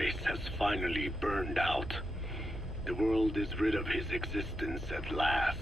Skullface has finally burned out. The world is rid of his existence at last.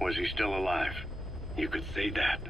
Was he still alive? You could say that.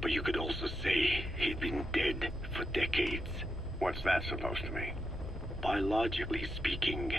But you could also say he'd been dead for decades. What's that supposed to mean? Biologically speaking,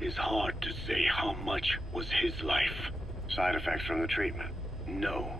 it's hard to say how much was his life. Side effects from the treatment? No.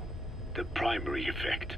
The primary effect.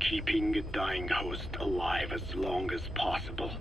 Keeping a dying host alive as long as possible.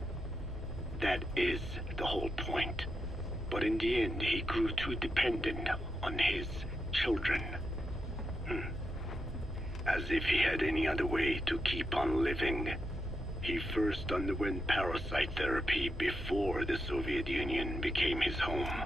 That is the whole point. But in the end, he grew too dependent on his children. Hmm. As if he had any other way to keep on living. He first underwent parasite therapy before the Soviet Union became his home.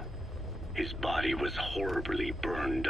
His body was horribly burned.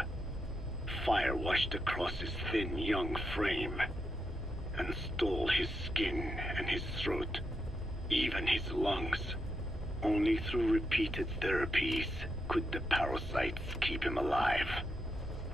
Fire washed across his thin young frame and stole his skin and his throat, even his lungs. Only through repeated therapies could the parasites keep him alive.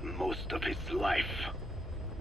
Most of his life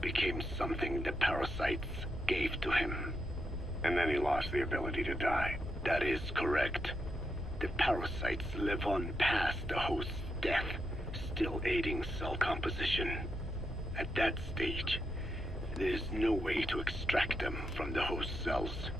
became something the parasites gave to him. And then he lost the ability to die. That is correct. The parasites live on past the host's death, still aiding cell composition. At that stage, there is no way to extract them from the host cells.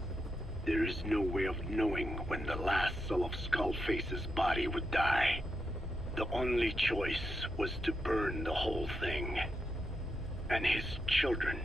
There is no way of knowing when the last cell of Skullface's body would die. The only choice was to burn the whole thing. And his children,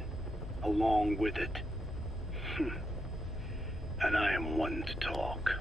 along with it. Hmm. and I am one to talk.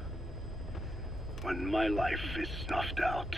When my life is snuffed out,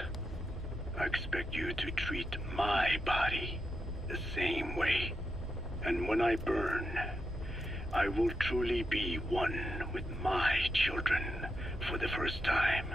I expect you to treat my body the same way. And when I burn, I will truly be one with my children for the first time.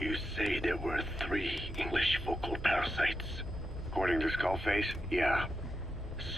You say there were three English vocal parasites. According to Skullface, yeah.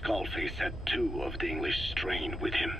Skullface had two of the English strain with him.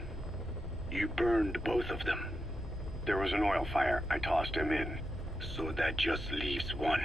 You burned both of them. There was an oil fire. I tossed him in. So that just leaves one.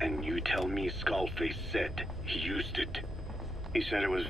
And you tell me Skullface said he used it. He said it was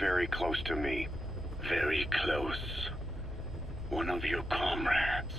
very close to me. Very close. One of your comrades.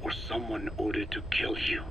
Or someone ordered to kill you.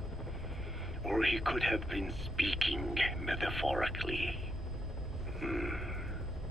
Or he could have been speaking metaphorically. Hmm.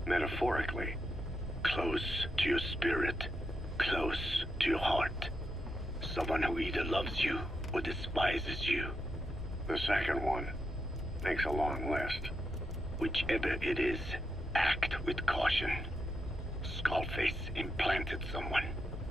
Metaphorically? Close to your spirit. Close to your heart. Someone who either loves you or despises you. The second one makes a long list. Whichever it is, act with caution. Skullface implanted someone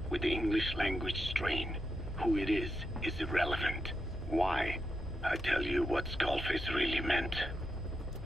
with the English language strain. Who it is is irrelevant. Why? I tell you what Skullface really meant.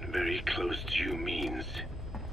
Very close to you means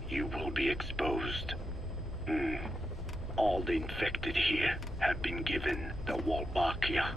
you will be exposed. Hmm. All the infected here have been given the Wolbachia.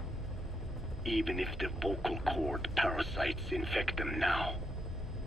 Even if the vocal cord parasites infect them now,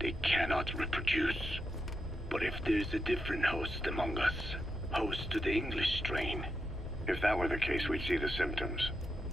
they cannot reproduce. But if there's a different host among us, host to the English strain, If that were the case, we'd see the symptoms.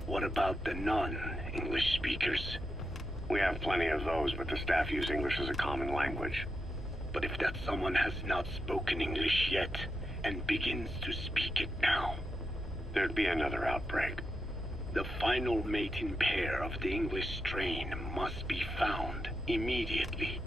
what about the non-English speakers? We have plenty of those, but the staff use English as a common language. But if that someone has not spoken English yet and begins to speak it now, There'd be another outbreak. the final mating pair of the English strain must be found immediately.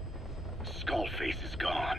Skullface is gone,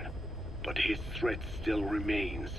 but his threat still remains.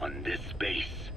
On this base,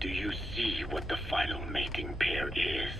do you see what the final mating pair is?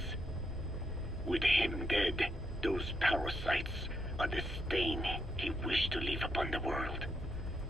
With him dead, those parasites are the stain he wished to leave upon the world.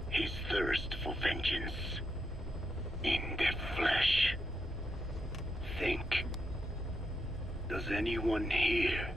His thirst for vengeance. In the flesh. Think. Does anyone here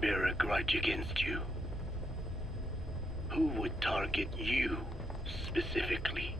bear a grudge against you? Who would target you specifically?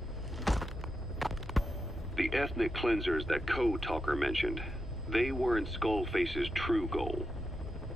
The ethnic cleansers that Code Talker mentioned, they weren't Skullface's true goal.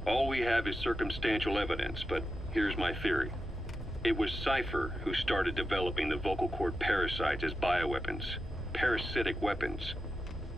All we have is circumstantial evidence, but here's my theory. It was Cypher who started developing the vocal cord parasites as bioweapons, parasitic weapons,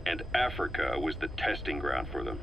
and Africa was the testing ground for them.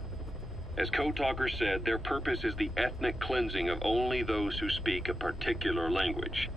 As Code Talker said, their purpose is the ethnic cleansing of only those who speak a particular language.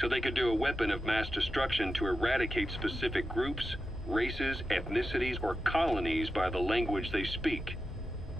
So they could do a weapon of mass destruction to eradicate specific groups races, ethnicities, or colonies by the language they speak.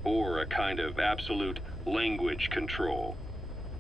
Or a kind of absolute language control.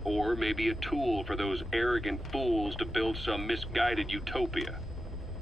Or maybe a tool for those arrogant fools to build some misguided utopia.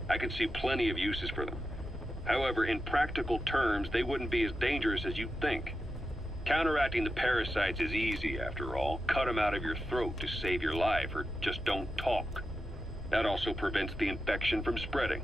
I can see plenty of uses for them. However, in practical terms, they wouldn't be as dangerous as you'd think. Counteracting the parasites is easy, after all. Cut them out of your throat to save your life, or just don't talk. That also prevents the infection from spreading.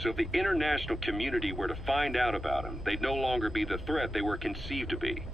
So if the international community were to find out about them, they'd no longer be the threat they were conceived to be.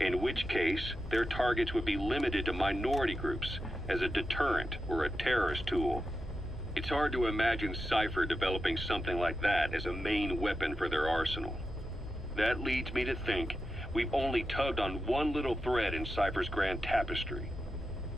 In which case, their targets would be limited to minority groups as a deterrent or a terrorist tool. It's hard to imagine Cypher developing something like that as a main weapon for their arsenal. That leads me to think we've only tugged on one little thread in Cypher's grand tapestry.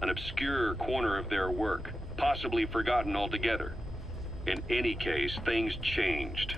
An obscure corner of their work, possibly forgotten altogether. In any case, things changed.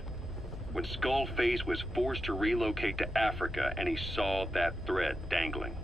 When Skullface was forced to relocate to Africa and he saw that thread dangling.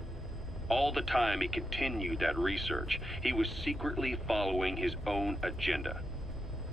All the time he continued that research, he was secretly following his own agenda.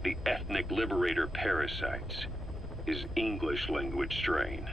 The ethnic liberator parasites, his English language strain.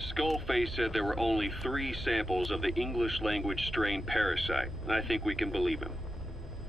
Skullface said there were only three samples of the English language strain parasite, and I think we can believe him.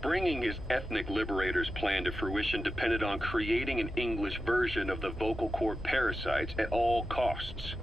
Bringing his ethnic liberator's plan to fruition depended on creating an English version of the vocal cord parasites at all costs.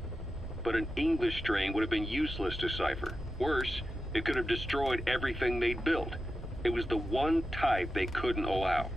But an English strain would have been useless to Cypher. Worse, it could have destroyed everything they'd built. It was the one type they couldn't allow.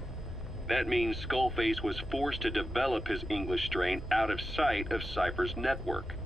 That means Skullface was forced to develop his English strain out of sight of Cypher's network.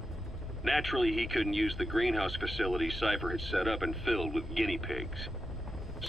Naturally, he couldn't use the greenhouse facility Cypher had set up and filled with guinea pigs.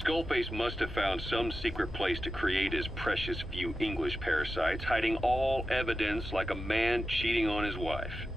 Skullface must have found some secret place to create his precious few English parasites, hiding all evidence like a man cheating on his wife.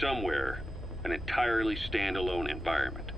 Somewhere, an entirely standalone environment.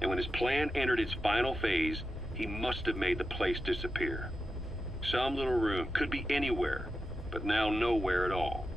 And when his plan entered its final phase, he must have made the place disappear. Some little room, could be anywhere, but now nowhere at all.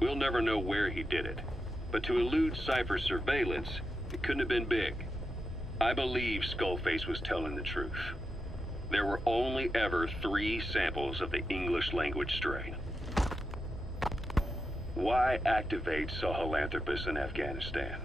We'll never know where he did it, but to elude Cypher's surveillance, it couldn't have been big. I believe Skullface was telling the truth. There were only ever three samples of the English language strain. Why activate Sahelanthropus in Afghanistan?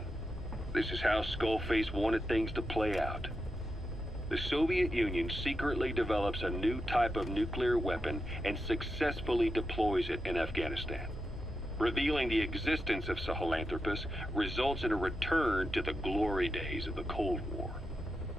This is how Skullface wanted things to play out. The Soviet Union secretly develops a new type of nuclear weapon and successfully deploys it in Afghanistan. Revealing the existence of Sahelanthropus results in a return to the glory days of the Cold War.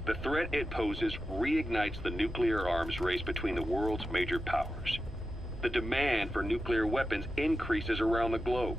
The threat it poses reignites the nuclear arms race between the world's major powers. The demand for nuclear weapons increases around the globe.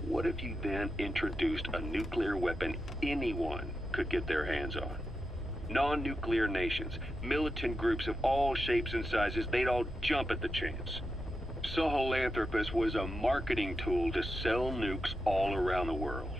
What if you then introduced a nuclear weapon anyone could get their hands on? Non-nuclear nations, militant groups of all shapes and sizes, they'd all jump at the chance. Sahelanthropus was a marketing tool to sell nukes all around the world.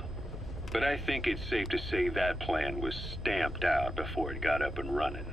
But I think it's safe to say that plan was stamped out before it got up and running.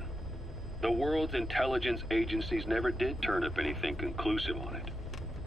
The world's intelligence agencies never did turn up anything conclusive on it.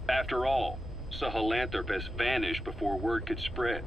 After all, Sahelanthropus vanished before word could spread.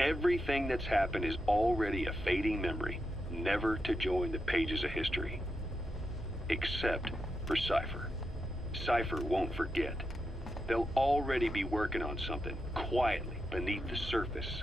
Everything that's happened is already a fading memory, never to join the pages of history. Except for Cypher. Cypher won't forget. They'll already be working on something, quietly, beneath the surface.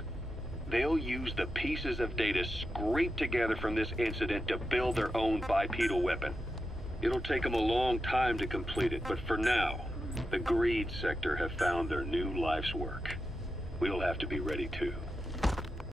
They'll use the pieces of data scraped together from this incident to build their own bipedal weapon. It'll take them a long time to complete it, but for now, the greed sector have found their new life's work. We'll have to be ready too.